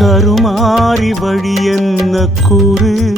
கருமாறி வழி என்ன கூறு?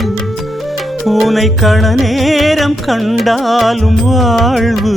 உனை கண நேரம் கண்டாலும் வாழ்வு.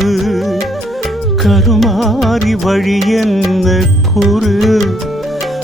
கருமாறி வழி என்ன கூறு?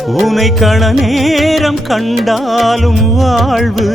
உனை கண நேரம் கண்டாலும் வாழ்வு.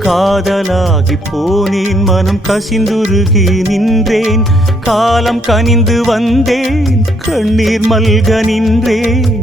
காதலாகி போனேன் மனம் கசிந்துருகி நின்றேன். காலம் கனிந்து வந்தேன் கண்ணீர் மல்க நின்றேன்.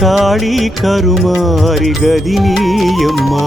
காளி கருமாரி கதினியம்மா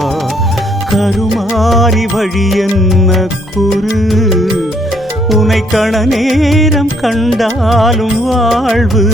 கருமாரி வழி என்ன குரு உனை கண நேரம் கண்டாலும் வாழ்வு.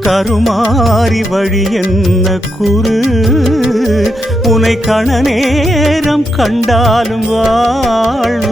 கருமாரி வழி என்ன குரு உனை கண நேரம் கண்டாலும் வாழ்வு.